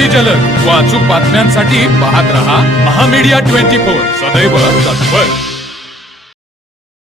अगदी जलद. व अचूक बातम्यांसाठी पाहत रहा महामीडिया ट्वेंटी फोर. सदैव तत्पर.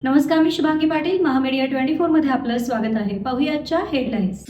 नमस्कार मी शुभांगी पाटील. महामीडिया ट्वेंटी फोरमध्ये आपलं स्वागत आहे. पाहुयाच्या हेडलाईन्स.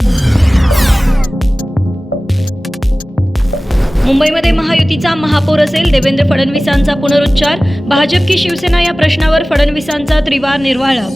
मुंबईमध्ये महायुतीचा महापौर असेल देवेंद्र फडणवीसांचा पुनरुच्चार. भाजप की शिवसेना या प्रश्नावर फडणवीसांचा त्रिवार निर्वाळा.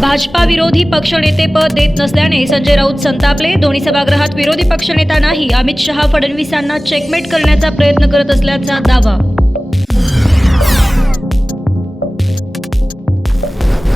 भाजपा विरोधी पक्षनेतेपद देत नसल्याने संजय राऊत संतापले. दोन्ही सभागृहात विरोधी पक्षनेता नाही अमित शहा फडणवीसांना चेकमेट करण्याचा प्रयत्न करत असल्याचा दावा.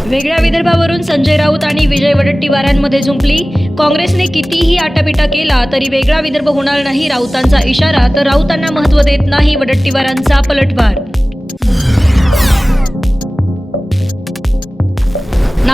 वेगळ्या विदर्भावरून संजय राऊत आणि विजय वडट्टीवारांमध्ये झुंपली. काँग्रेसने कितीही आटापिटा केला तरी वेगळा विदर्भ होणार नाही राऊतांचा इशारा तर राऊतांना महत्त्व देत नाही वडट्टीवारांचा पलटवार.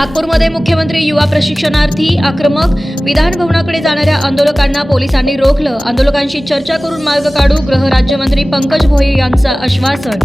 नागपूरमध्ये मुख्यमंत्री युवा प्रशिक्षणार्थी आक्रमक विधान भवनाकडे जाणाऱ्या आंदोलकांना पोलिसांनी रोखलं. आंदोलकांशी चर्चा करून मार्ग काढू गृहराज्यमंत्री पंकज भोये यांचं आश्वासन.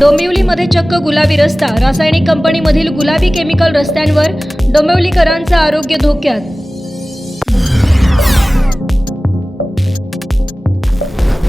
डोंबिवलीमध्ये चक्क गुलाबी रस्ता. रासायनिक कंपनीमधील गुलाबी केमिकल रस्त्यांवर डोंबिवलीकरांचं आरोग्य धोक्यात.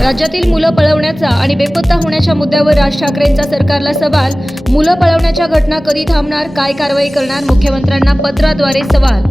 राज्यातील मुलं पळवण्याचा आणि बेपत्ता होण्याच्या मुद्द्यावर राज ठाकरेंचा सरकारला सवाल. मुलं पळवण्याच्या घटना कधी थांबणार काय कारवाई करणार मुख्यमंत्र्यांना पत्राद्वारे सवाल.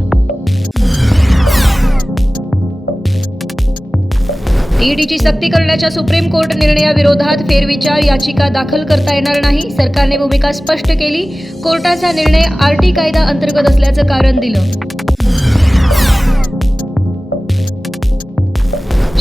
ईडीची सक्ती करण्याच्या सुप्रीम कोर्ट निर्णयाविरोधात फेरविचार याचिका दाखल करता येणार नाही. सरकारने भूमिका स्पष्ट केली. कोर्टाचा निर्णय आरटी कायदा अंतर्गत असल्याचं कारण दिलं.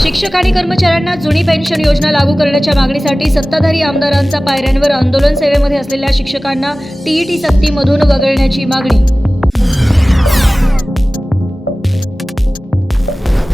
शिक्षक आणि कर्मचाऱ्यांना जुनी पेन्शन योजना लागू करण्याच्या मागणीसाठी सत्ताधारी आमदारांचा पायऱ्यांवर आंदोलन सेवेमध्ये असलेल्या शिक्षकांना टीईटी सक्तीमधून वगळण्याची मागणी.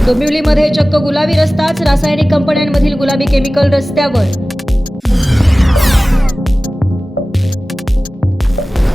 डोंबिवलीमध्ये चक्क गुलाबी रस्ताच रासायनिक कंपन्यांमधील गुलाबी केमिकल रस्त्यावर.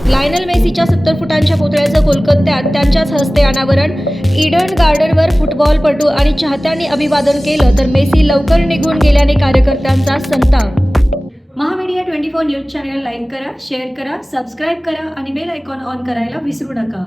लायनल मेसीच्या सत्तर फुटांच्या पुतळ्याचं कोलकात्यात त्यांच्याच हस्ते अनावरण. इडन गार्डनवर फुटबॉलपटू आणि चाहत्यांनी अभिवादन केलं तर मेसी लवकर निघून गेल्याने कार्यकर्त्यांचा संताप. Mahamedia twenty four news channel like करा शेअर करा सबस्क्राईब करा आणि बेल आयकॉन ऑन करायला विसरू नका.